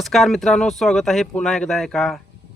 नमस्कार मित्रांनो स्वागत आहे पुन्हा एकदा एका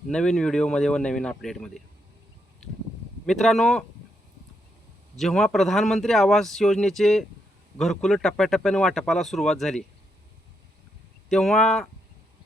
नवीन व्हिडिओमध्ये व नवीन अपडेटमध्ये मित्रांनो जेव्हा प्रधानमंत्री आवास योजनेचे घरकुलं टप्प्याटप्प्याने वाटपाला सुरुवात झाली तेव्हा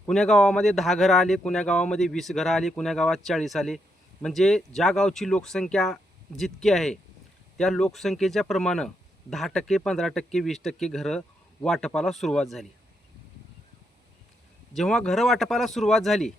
कुण्या गावामध्ये दहा घरं आली कुण्या गावामध्ये वीस घरं आली कुण्या गावात चाळीस आले म्हणजे ज्या गावची लोकसंख्या जितकी आहे त्या लोकसंख्येच्या प्रमाणं दहा टक्के पंधरा टक्के वीस टक्के घरं वाटपाला सुरुवात झाली. जेव्हा घरं वाटपाला सुरुवात झाली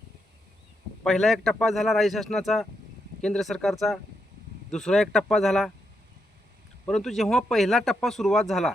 पहिला एक टप्पा झाला राज्य शासनाचा केंद्र सरकारचा दुसरा एक टप्पा झाला. परंतु जेव्हा पहिला टप्पा सुरुवात झाला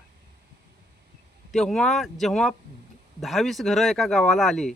तेव्हा जेव्हा दहावीस घरं एका गावाला आली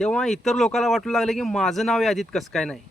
तेव्हा इतर लोकांना वाटू लागले की माझं नाव यादीत कसं काय नाही.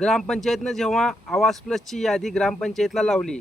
ग्रामपंचायतनं जेव्हा आवास प्लसची यादी ग्रामपंचायतला लावली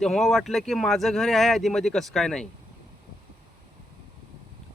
तेव्हा वाटलं की माझं घर ह्या यादीमध्ये कसं काय नाही.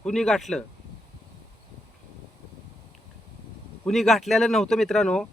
कुणी गाठलं? कुणी गाठलेलं नव्हतं मित्रांनो.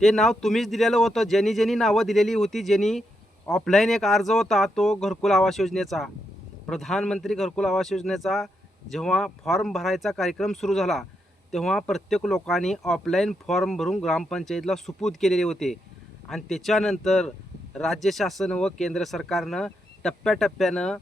ते नाव तुम्हीच दिलेलं होतं. ज्यांनी ज्यांनी नावं दिलेली होती ज्यांनी ऑफलाईन एक अर्ज होता तो घरकुल आवास योजनेचा. प्रधानमंत्री घरकुल आवास योजनेचा जेव्हा फॉर्म भरायचा कार्यक्रम सुरू झाला तेव्हा प्रत्येक लोकांनी ऑफलाईन फॉर्म भरून ग्रामपंचायतला सुपूत केलेले होते. आणि त्याच्यानंतर राज्य शासन व केंद्र सरकारनं टप्प्याटप्प्यानं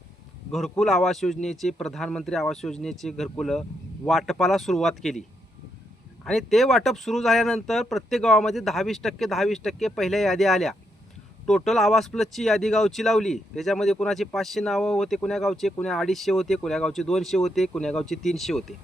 घरकुल आवास योजनेचे प्रधानमंत्री आवास योजनेचे घरकुलं वाटपाला सुरुवात केली. आणि ते वाटप सुरू झाल्यानंतर प्रत्येक गावामध्ये दहावीस टक्के दहावीस टक्के पहिल्या याद्या आल्या. टोटल आवास प्लसची यादी गावची लावली. त्याच्यामध्ये कुणाची पाचशे नावं होते कुण्या गावचे कुण्या अडीचशे होते कुण्या गावचे दोनशे होते कुण्या गावचे तीनशे होते.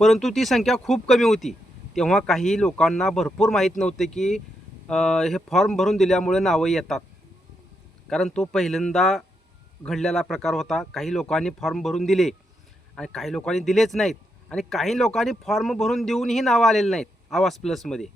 परंतु ती संख्या खूप कमी होती. तेव्हा काही लोकांना भरपूर माहीत नव्हते की हे फॉर्म भरून दिल्यामुळे नावं येतात. कारण तो पहिल्यांदा घडलेला प्रकार होता. काही लोकांनी फॉर्म भरून दिले. आणि काही लोकांनी दिलेच नाहीत. आणि काही लोकांनी फॉर्म भरून देऊनही नावं आलेली नाहीत आवास प्लसमध्ये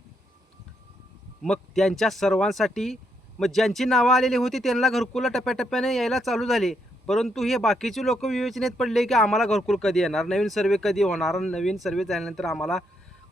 मग त्यांच्या सर्वांसाठी मग ज्यांची नावं आलेली होती त्यांना घरकुला टप्प्याटप्प्याने यायला चालू झाले. परंतु हे बाकीचे लोक विवेचनेत पडले की आम्हाला घरकुल कधी येणार? नवीन सर्वे कधी होणार? नवीन सर्वे झाल्यानंतर आम्हाला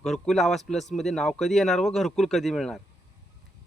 घरकुल आवास प्लसमध्ये नाव कधी येणार व घरकुल कधी मिळणार?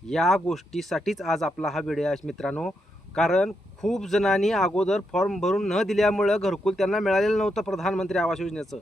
या गोष्टीसाठीच आज आपला हा व्हिडिओ आहे मित्रांनो. कारण खूप जणांनी अगोदर फॉर्म भरून न दिल्यामुळं घरकुल त्यांना मिळालेलं नव्हतं प्रधानमंत्री आवास योजनेचं.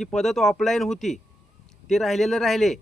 ती पदत ऑफलाईन होती. ते राहिलेलं राहिले.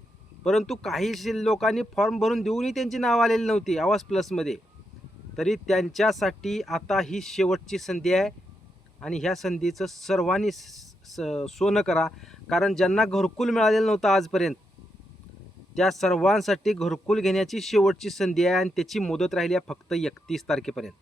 परंतु काही लोकांनी फॉर्म भरून देऊनही त्यांची नाव आलेली नव्हती आवाज प्लसमध्ये तरी त्यांच्यासाठी आता ही शेवटची संधी आहे आणि ह्या संधीचं सर्वांनी स- स- सोनं करा. कारण ज्यांना घरकुल मिळालेलं नव्हतं आजपर्यंत त्या सर्वांसाठी घरकुल घेण्याची शेवटची संधी आहे आणि त्याची मुदत राहिली आहे फक्त एकतीस तारखेपर्यंत.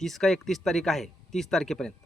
तीस का एकतीस तारीख आहे? तीस तारखेपर्यंत.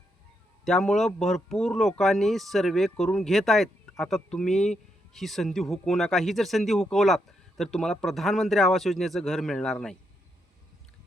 त्यामुळं भरपूर लोकांनी सर्वे करून घेत आहेत. आता तुम्ही ही संधी हुकवू नका. ही जर संधी हुकवलात तर तुम्हाला प्रधानमंत्री आवास योजनेचं घर मिळणार नाही.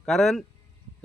कारण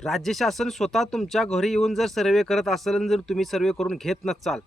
राज्य शासन स्वतः तुमच्या घरी येऊन जर सर्वे करत असेल आणि जर तुम्ही सर्वे करून घेत नसाल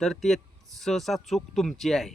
तर ते सहसा चूक तुमची आहे.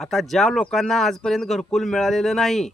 आता ज्या लोकांना आजपर्यंत घरकुल मिळालेलं नाही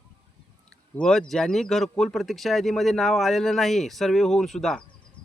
व ज्यांनी घरकुल प्रतीक्षा यादीमध्ये नाव आलेलं नाही सर्वे होऊन सुद्धा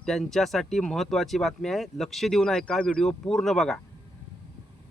त्यांच्यासाठी महत्त्वाची बातमी आहे. लक्ष देऊन ऐका व्हिडिओ पूर्ण बघा.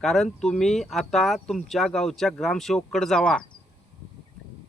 कारण तुम्ही आता तुमच्या गावच्या ग्रामसेवककडे जावा.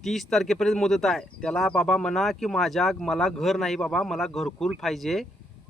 तीस तारखेपर्यंत मुदत आहे. त्याला बाबा म्हणा की माझ्या मला घर नाही बाबा मला घरकुल पाहिजे.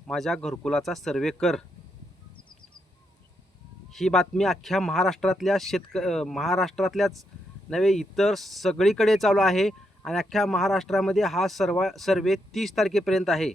माझ्या घरकुलाचा सर्वे कर. ही बातमी अख्ख्या महाराष्ट्रातल्या शेतक महाराष्ट्रातल्याच नव्हे इतर सगळीकडे चालू आहे. आणि अख्ख्या महाराष्ट्रामध्ये हा सर्व सर्वे तीस तारखेपर्यंत आहे.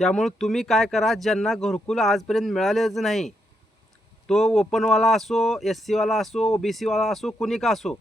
त्यामुळे तुम्ही काय करा ज्यांना घरकुल आजपर्यंत मिळालेच नाही तो ओपनवाला असो एस सीवाला असो ओ बी सीवाला असो कुणी का असो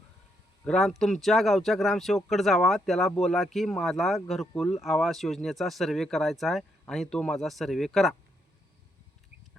ग्राम तुमच्या गावच्या ग्रामसेवककडे जावा त्याला बोला की माझा घरकुल आवास योजनेचा सर्वे करायचा आहे आणि तो माझा सर्वे करा.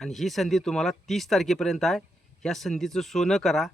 आणि ही संधी तुम्हाला तीस तारखेपर्यंत आहे ह्या संधीचं सोनं करा.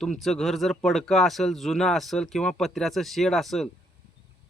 तुमचं घर जर पडकं असेल जुनं असेल किंवा पत्र्याचं शेड असेल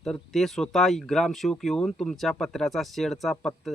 तर ते स्वतः ग्रामसेवक येऊन तुमच्या पत्र्याचा शेडचा पत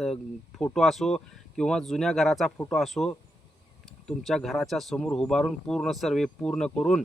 फोटो असो किंवा जुन्या घराचा फोटो असो तुमच्या घराच्या समोर उभारून पूर्ण सर्वे पूर्ण करून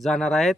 जाणार आहेत.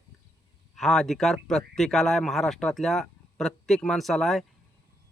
हा अधिकार प्रत्येकाला आहे महाराष्ट्रातल्या प्रत्येक माणसाला आहे.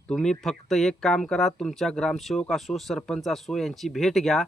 तुम्ही फक्त एक काम करा तुमच्या ग्रामसेवक असो सरपंच असो यांची भेट घ्या.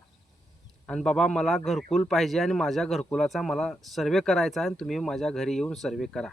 आणि बाबा मला घरकुल पाहिजे आणि माझ्या घरकुलाचा मला सर्वे करायचा आहे आणि तुम्ही माझ्या घरी येऊन सर्वे करा.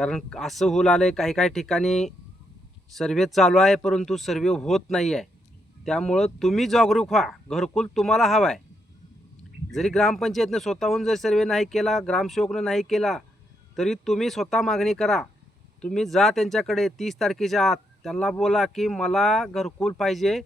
कारण असं होऊ आलं आहे काही काही ठिकाणी सर्वे चालू आहे परंतु सर्वे होत नाही आहे. त्यामुळं तुम्ही जागरूक व्हा. घरकुल तुम्हाला हवा आहे जरी ग्रामपंचायतनं स्वतःहून जर सर्वे नाही केला ग्रामसेवकनं नाही केला तरी तुम्ही स्वतः मागणी करा. तुम्ही जा त्यांच्याकडे तीस तारखेच्या आत. त्यांना बोला की मला घरकुल पाहिजे.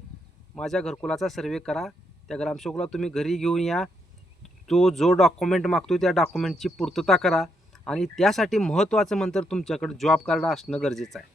माझ्या घरकुलाचा सर्वे करा. त्या ग्रामसेवकला तुम्ही घरी घेऊन या. तो जो डॉक्युमेंट मागतो त्या डॉक्युमेंटची पूर्तता करा. आणि त्यासाठी महत्त्वाचं म्हणतर तुमच्याकडं जॉब कार्ड असणं गरजेचं आहे.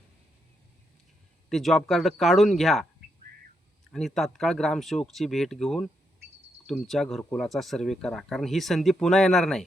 ते जॉब कार्ड काढून घ्या आणि तात्काळ ग्रामसेवकची भेट घेऊन तुमच्या घरकुलाचा सर्वे करा. कारण ही संधी पुन्हा येणार नाही.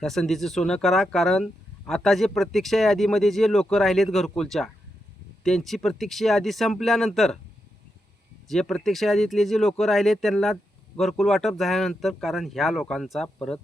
त्या संधीचं सोनं करा. कारण आता जे प्रतीक्षा यादीमध्ये जे लोक राहिलेत घरकुलच्या त्यांची प्रतीक्षा यादी संपल्यानंतर जे प्रतीक्षा यादीतले जे लोक राहिले त्यांना घरकुल वाटप झाल्यानंतर कारण ह्या लोकांचा परत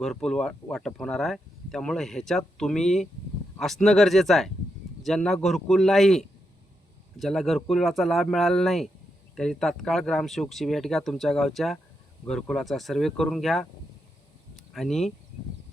घरकुल वा वाटप होणार आहे. त्यामुळे ह्याच्यात तुम्ही असणं गरजेचं आहे. ज्यांना घरकुल नाही ज्याला घरकुलाचा लाभ मिळाला नाही त्याची तात्काळ ग्रामसेवकची भेट घ्या तुमच्या गावच्या घरकुलाचा सर्वे करून घ्या आणि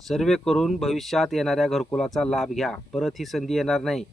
सर्वे करून भविष्यात येणाऱ्या घरकुलाचा लाभ घ्या. परत ही संधी येणार नाही.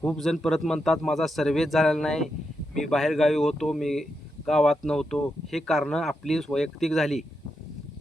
खूप जण परत म्हणतात माझा सर्वेच झालेला नाही. मी बाहेरगावी होतो मी गावात नव्हतो. हे कारणं आपली वैयक्तिक झाली.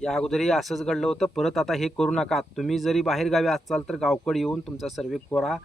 या अगोदरही असंच घडलं होतं. परत आता हे करू नका. तुम्ही जरी बाहेरगावी असाल तर गावकड येऊन तुमचा सर्वे करा.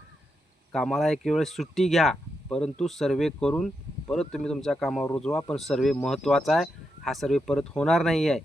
कामाला एक वेळेस सुट्टी घ्या. परंतु सर्वे करून परत तुम्ही तुमच्या कामावर रुजवा पण सर्वे महत्त्वाचा आहे. हा सर्वे परत होणार नाही आहे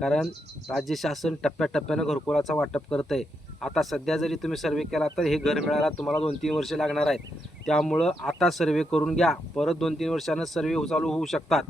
कारण राज्य शासन टप्प्याटप्प्यानं घरकुलाचा वाटप करत आहे आता सध्या जरी तुम्ही सर्वे केला तर हे घर मिळायला तुम्हाला दोन तीन वर्ष लागणार आहेत. त्यामुळं आता सर्वे करून घ्या. परत दोन तीन वर्षानं सर्वे चालू होऊ शकतात.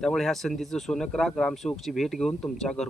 त्यामुळे ह्या संधीचं सोनं करा ग्रामसेवकची भेट घेऊन तुमच्या घर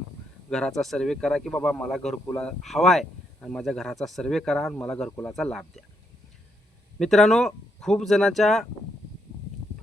घराचा सर्वे करा की बाबा मला घरकुला हवा आहे. आणि माझ्या घराचा सर्वे करा आणि मला घरकुलाचा लाभ द्या. मित्रांनो खूप जणाच्या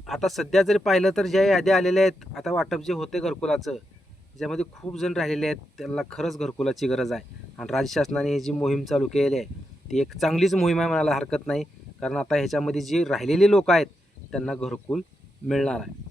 आता सध्या जरी पाहिलं तर ज्या याद्या आलेल्या आहेत आता वाटप जे होते घरकुलाचं ज्यामध्ये खूप जण राहिलेले आहेत त्यांना खरंच घरकुलाची गरज आहे. आणि राज्य शासनाने ही जी मोहीम चालू केलेली आहे ती एक चांगलीच मोहीम आहे म्हणायला हरकत नाही. कारण आता ह्याच्यामध्ये जी राहिलेली लोक आहेत त्यांना घरकुल मिळणार आहे.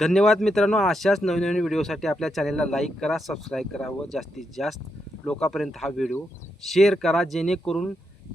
धन्यवाद मित्रांनो. अशाच नवीन नवीन व्हिडिओसाठी आपल्या चॅनलला लाईक करा सबस्क्राईब करा व जास्तीत जास्त लोकांपर्यंत हा व्हिडिओ शेअर करा जेणेकरून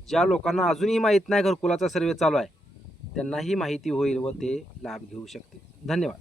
ज्या लोकांना अजूनही माहीत नाही घरकुलाचा सर्वे चालू आहे त्यांनाही माहिती होईल व ते लाभ घेऊ शकतील. धन्यवाद.